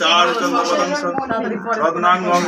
চার জলাঙ্গম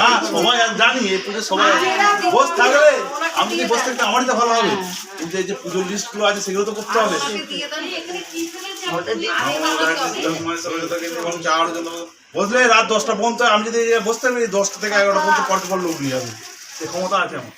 হ্যাঁ সবাই আর জানি এই পুজো সবাই বস থাকলে আমি যদি বস থাকতে আমারই তো ভালো হবে। কিন্তু এই যে পুজোর লিস্ট আছে সেগুলো তো করতে হবে। বসলে রাত দশটা পর্যন্ত আমি যদি বসতে পারি দশটা থেকে এগারোটা পর্যন্ত পড়তে পারলে উঠে যাবে। সে ক্ষমতা আছে আমার।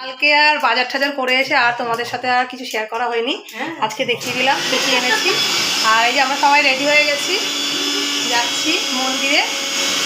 কালকে আর বাজার টাজার করে এসে আর তোমাদের সাথে আর কিছু শেয়ার করা হয়নি। আজকে দেখিয়ে দিলাম দেখিয়ে এনেছি। আর এই যে আমরা সবাই রেডি হয়ে গেছি, যাচ্ছি মন্দিরে।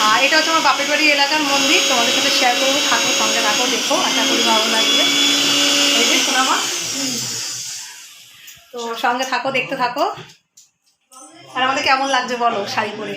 আর এটা হচ্ছে আমার বাপের বাড়ি এলাকার মন্দির, তোমাদের সাথে শেয়ার করব থাকো সঙ্গে থাকো, দেখো, আশা করি ভালো লাগবে। এই যে সোনামা। তো সঙ্গে থাকো, দেখতে থাকো। আর আমাদের কেমন লাগছে বলো শাড়ি পরে?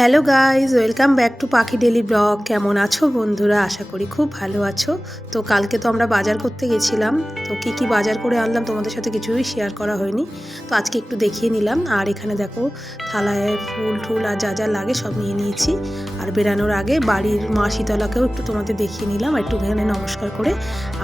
Hello guys welcome back to Pakhi daily blog কেমন আছো বন্ধুরা? আশা করি খুব ভালো আছো। তো কালকে তো আমরা বাজার করতে গেছিলাম। তো কি কি বাজার করে আনলাম তোমাদের সাথে কিছুই শেয়ার করা হয়নি। তো আজকে একটু দেখিয়ে নিলাম। আর এখানে দেখো, থালায় ফুল টুল আর যা যা লাগে সব নিয়ে নিয়েছি। আর বেরানোর আগে বাড়ির মা শীতলাকেও একটু তোমাদের দেখিয়ে নিলাম। আর একটুখানে নমস্কার করে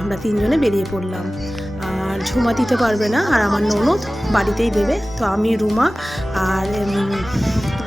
আমরা তিনজনে বেরিয়ে পড়লাম। ঝুমা দিতে পারবে না আর আমার ননদ বাড়িতেই দেবে। তো আমি রুমা আর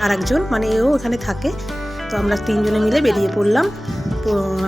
আর একজন মানে এও এখানে থাকে। তো আমরা তিনজনে মিলে বেরিয়ে পড়লাম।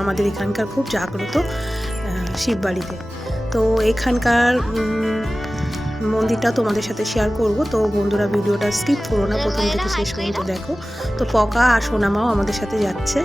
আমাদের এখানকার খুব জাগ্রত আহ, শিববাড়িতে তো এখানকার মন্দিরটা তোমাদের সাথে শেয়ার করব। তো বন্ধুরা ভিডিওটা স্কিপ করো না প্রথম থেকে শেষ পর্যন্ত দেখো। তো পকা আর সোনামাও আমাদের সাথে যাচ্ছে।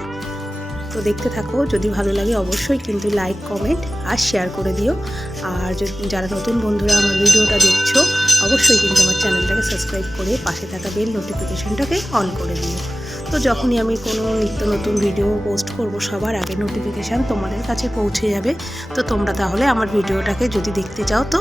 তো দেখতে থাকো, যদি ভালো লাগে অবশ্যই কিন্তু লাইক কমেন্ট আর শেয়ার করে দিও। আর যারা নতুন বন্ধুরা আমার ভিডিওটা দেখছ, অবশ্যই কিন্তু আমার চ্যানেলটাকে সাবস্ক্রাইব করে পাশে থাকা বেল নোটিফিকেশনটাকে অন করে দিও। তো যখনই আমি কোনো নিত্য নতুন ভিডিও পোস্ট করব, সবার আগে নোটিফিকেশান তোমাদের কাছে পৌঁছে যাবে। তো তোমরা তাহলে আমার ভিডিওটাকে যদি দেখতে চাও, তো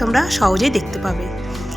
তোমরা সহজেই দেখতে পাবে।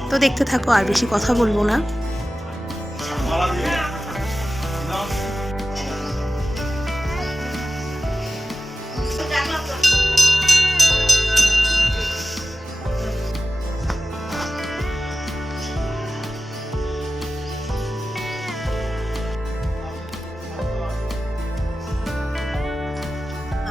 তো দেখতে থাকো, আর বেশি কথা বলব না।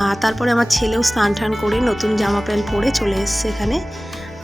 আর তারপরে আমার ছেলেও স্নান টান করে নতুন জামা প্যান্ট পরে চলে এসছে এখানে।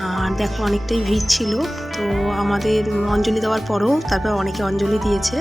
আর দেখো অনেকটাই ভিড় ছিল। তো আমাদের অঞ্জলি দেওয়ার পরেও তারপর অনেকে অঞ্জলি দিয়েছে।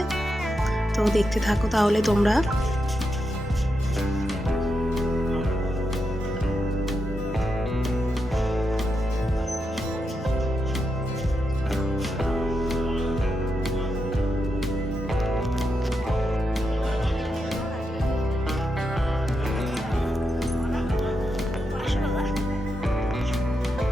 তো দেখতে থাকো তাহলে তোমরা।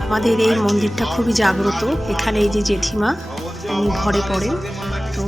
আমাদের এই মন্দিরটা খুবই জাগ্রত। এখানে এই যে জেঠিমা, উনি ঘরে পড়েন। তো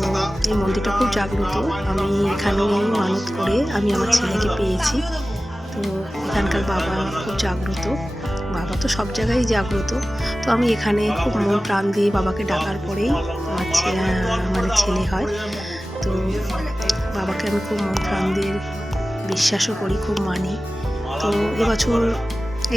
এই মন্দিরটা খুব জাগ্রত। আমি এখানে মানত করে আমি আমার ছেলেকে পেয়েছি। তো এখানকার বাবা খুব জাগ্রত। বাবা তো সব জায়গায় জাগ্রত। তো আমি এখানে খুব মন প্রাণ দিয়ে বাবাকে ডাকার পরেই আমার ছে- মানে ছেলে হয়। তো বাবাকে আমি খুব মন প্রাণ দিয়ে বিশ্বাসও করি, খুব মানি। তো এবছর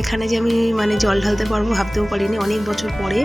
এখানে যে আমি মানে জল ঢালতে পারব ভাবতেও পারিনি। অনেক বছর পরে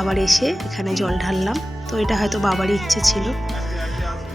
আবার এসে এখানে জল ঢাললাম। তো এটা হয়তো বাবারই ইচ্ছে ছিল।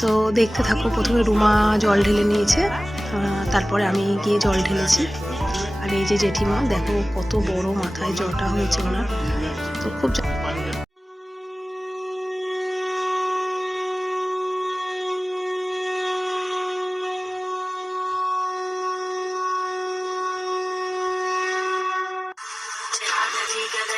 তো দেখতে থাকো, প্রথমে রুমা জল ঢেলে নিয়েছে। তারপরে আমি গিয়ে জল ঢেলেছি। আর এই যে জেঠিমা, দেখো কত বড় মাথায় জলটা হয়েছে ওনার। তো খুব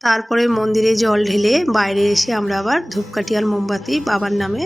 তারপরে মন্দিরে জল ঢেলে বাইরে এসে আমরা আবার ধূপকাঠি আর মোমবাতি বাবার নামে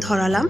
ধরালাম।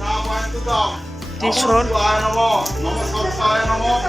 নামায়িতুকাম দিশর নমঃ নমঃ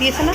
দিয়েছে না?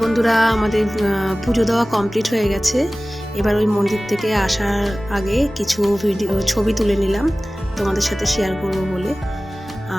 বন্ধুরা, আমাদের পুজো দেওয়া কমপ্লিট হয়ে গেছে। এবার ওই মন্দির থেকে আসার আগে কিছু ভিডিও ছবি তুলে নিলাম। তোমাদের সাথে শেয়ার করব বলে।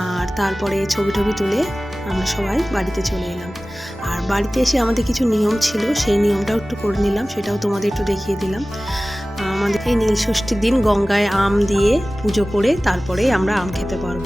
আর তারপরে ছবি টবি তুলে আমরা সবাই বাড়িতে চলে এলাম। আর বাড়িতে এসে আমাদের কিছু নিয়ম ছিল, সেই নিয়মটাও একটু করে নিলাম, সেটাও তোমাদের একটু দেখিয়ে দিলাম। আমাদের এই নীল ষষ্ঠীর দিন গঙ্গায় আম দিয়ে পুজো করে তারপরে আমরা আম খেতে পারব।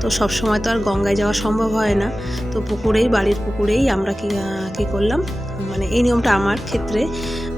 তো সব সময় তো আর গঙ্গায় যাওয়া সম্ভব হয় না। তো পুকুরেই, বাড়ির পুকুরেই আমরা কি কী করলাম? মানে এই নিয়মটা আমার ক্ষেত্রে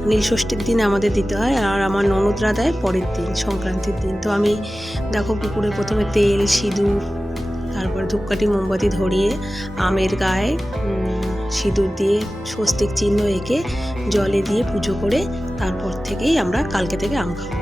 নীল ষষ্ঠীর দিন আমাদের দিতে হয় আর আমার ননদরা দেয় পরের দিন, সংক্রান্তির দিন। তো আমি দেখো পুকুরে প্রথমে তেল, সিঁদুর, তারপরে ধূপকাঠি, মোমবাতি ধরিয়ে আমের গায়ে সিঁদুর দিয়ে স্বস্তিক চিহ্ন এঁকে জলে দিয়ে পুজো করে তারপর থেকেই আমরা কালকে থেকে আম খাব।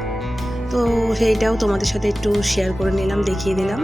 তো সেইটাও তোমাদের সাথে একটু শেয়ার করে নিলাম, দেখিয়ে দিলাম।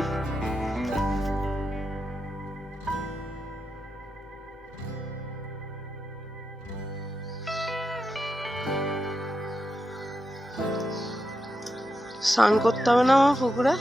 স্নান করতে হবে না আমার পুকুরে?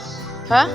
হ্যাঁ?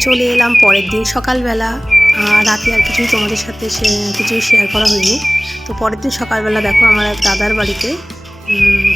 চলে এলাম পরের দিন সকালবেলা। রাতে আর কিছুই তোমাদের সাথে শে- কিছুই শেয়ার করা হয়নি। তো পরের দিন সকালবেলা দেখো আমার দাদার বাড়িতে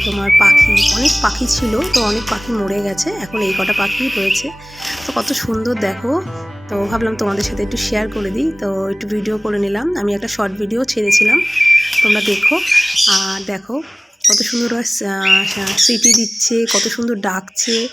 তোমার পাখি, অনেক পাখি ছিল, তো অনেক পাখি মরে গেছে। এখন এই কটা পাখি রয়েছে। তো কত সুন্দর দেখো। তো ভাবলাম তোমাদের সাথে একটু শেয়ার করে দিই। তো একটু ভিডিও করে নিলাম। আমি একটা শর্ট ভিডিও ছেড়েছিলাম। তোমরা দেখো। আর দেখো কত সুন্দর সিটি দিচ্ছে, কত সুন্দর ডাকছে।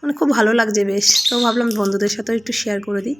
মানে খুব ভালো লাগছে বেশ। তো ভাবলাম বন্ধুদের সাথেও একটু শেয়ার করে দিই।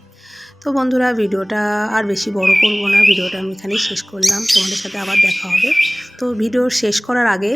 তো বন্ধুরা, ভিডিওটা আর বেশি বড় করব না। ভিডিওটা আমি এখানেই শেষ করলাম। তোমাদের সাথে আবার দেখা হবে। তো ভিডিও শেষ করার আগে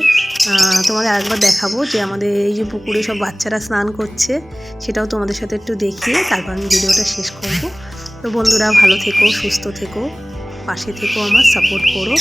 তোমাদের আরেকবার দেখাবো যে আমাদের এই যে পুকুরে সব বাচ্চারা স্নান করছে, সেটাও তোমাদের সাথে একটু দেখিয়ে তারপর আমি ভিডিওটা শেষ করব। তো বন্ধুরা, ভালো থেকো, সুস্থ থেকো, পাশে থেকো আমার সাপোর্ট করো।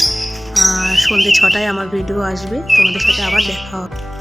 আর সন্ধ্যে ছটায় আমার ভিডিও আসবে। তোমাদের সাথে আবার দেখা হবে।